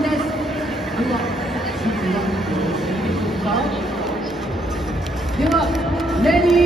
ですでは準備はよろしいでしょうかではレディー